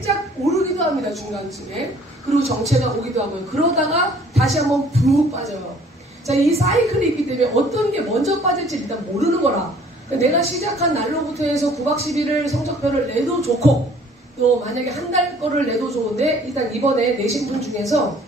살짝 오르기도 합니다 중간쯤에. 그리고 정체가 오기도 하고요. 그러다가 다시 한번 푹 빠져요. 자이 사이클이 있기 때문에 어떤 게 먼저 빠질지 일단 모르는 거라. 내가 시작한 날로부터 해서 9박 10일을 성적표를 내도 좋고 또 만약에 한 달 거를 내도 좋은데 일단 이번에 내신 분 중에서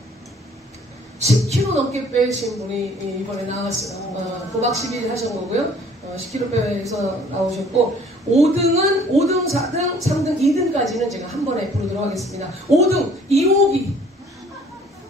10kg 넘게 빼신 분이 이번에 나왔어요. 어, 9박 10일 하신 거고요. 어, 10kg 빼서 나오셨고 5등은 5등, 4등, 3등, 2등까지는 제가 한 번에 부르도록 하겠습니다. 5등 이호기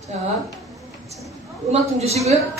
자, 음악 좀 주시고요.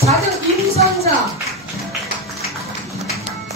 4등 임선자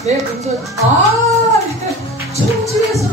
네, 임선 아 네. 청주에서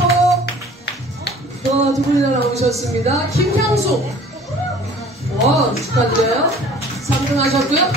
어, 두 분이나 나오셨습니다. 김향수 와 축하드려요. 3등 하셨고요.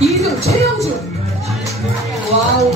2등 최영준 wow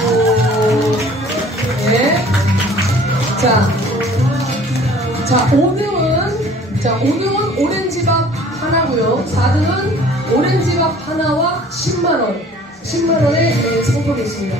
네. 자, 자 5등은 자 5등은 오렌지밥 하나고요. 4등은 오렌지밥 하나와 10만원 10만원의 네, 상품이 있습니다.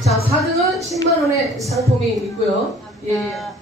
자 4등은 10만원의 상품이 있고요. 예, 예.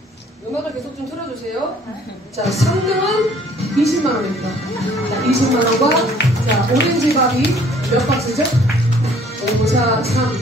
음악을 계속 좀 틀어주세요. 자, 3등은 20만원입니다. 자, 20만원과, 자, 오렌지밥이 몇 박스죠? 5, 4, 3,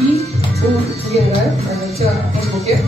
2, 5, 두 개인가요? 네, 제가 다시 볼게요.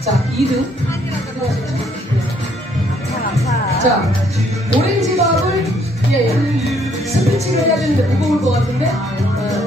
자, 2등. 자, 오렌지밥을, 예, 예. 스피치를 해야 되는데 무거울 것 같은데, 바닥에다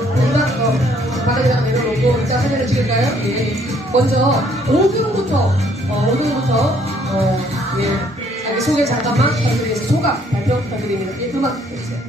이따 사진을 찍을까요? 예. 먼저, 5등부터, 어, 5등부터, 어, 예. 자기 소개 잠깐만 부탁드리겠습니다. 소감 발표 부탁드립니다. 예, 음악 해주세요.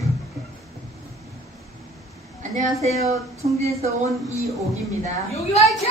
안녕하세요. 충주에서 온 이옥입니다. 여기 화이팅!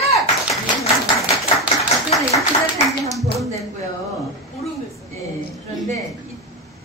저는 이거 시작한 지 한 보름 됐고요. 모르면 됐어요. 예, 그런데 이-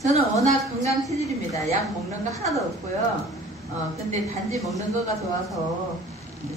저는 워낙 건강 체질입니다. 약 먹는 거 하나도 없고요. 어, 근데 단지 먹는 거가 좋아서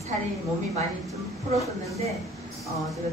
살이 몸이 많이 좀 풀었었는데, 어, 저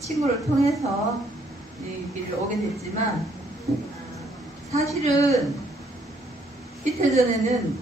친구를 통해서 이 길을 오게 됐지만, 사실은 이틀 전에는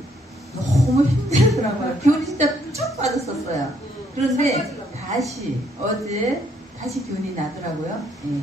너무 힘들더라고요. 기운이 진짜 쭉 빠졌었어요. 그런데 다시 어제 다시 기운이 나더라고요. 예.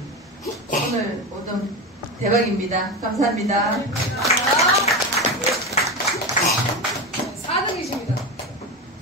오늘 오늘 대박입니다. 감사합니다. 4등이십니다.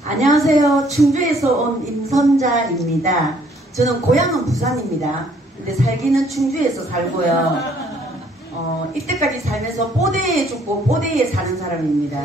안녕하세요. 충주에서 온 임선자입니다. 저는 고향은 부산입니다. 근데 살기는 충주에서 살고요. 어, 이때까지 살면서 보대에 죽고 보대에 사는 사람입니다.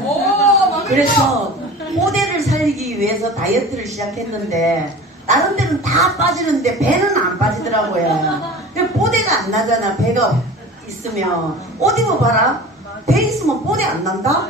그래서 보대를 살리기 위해서 다이어트를 시작했는데 다른 데는 다 빠지는데 배는 안 빠지더라고요. 근데 보대가 안 나잖아. 배가 있으면 옷 입어봐라. 배 있으면 보대 안 난다.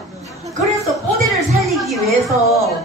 그래서 보대를 살리기 위해서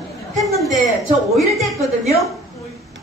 저 5일 됐거든요.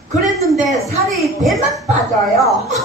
그랬는데 살이 배만 빠져요.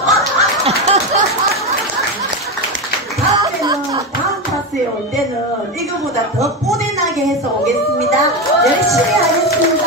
다음에는 다음 파스에 올 때는 이거보다 더 뽀대나게 해서 오겠습니다. 열심히 하겠습니다.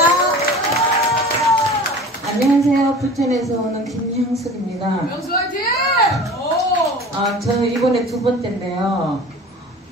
안녕하세요. 부천에서 오는 김향숙입니다. 명수 화이팅! 오! 아, 저는 이번에 두 번째인데요.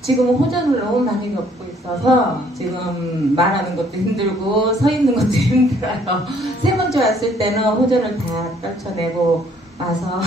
지금 호전을 너무 많이 겪고 있어서 지금 말하는 것도 힘들고 서 있는 것도 힘들어요. 세 번째 왔을 때는 호전을 다 떨쳐내고 와서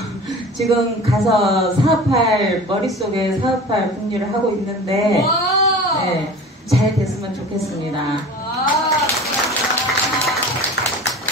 지금 가서 사업할 머릿속에 사업할 궁리를 하고 있는데 와! 네, 잘 됐으면 좋겠습니다. 아,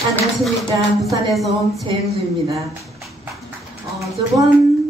안녕하십니까. 부산에서 온 최영주입니다. 어, 저번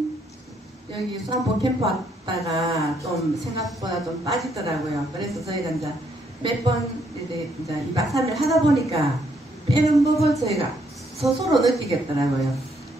여기 수안보 캠프 왔다가 좀 생각보다 좀 빠지더라고요. 그래서 저희가 이제 몇 번 이제 2박 3일 하다 보니까 빼는 법을 저희가 스스로 느끼겠더라고요.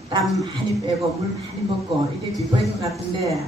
땀 많이 빼고 물 많이 먹고 이게 비법인 것 같은데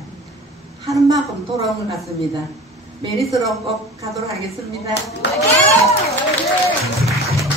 하는 만큼 돌아온 것 같습니다. 메리스로 꼭 가도록 하겠습니다.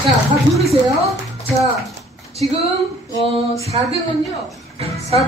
자, 다 들으세요. 자, 지금 어, 4등은요. 4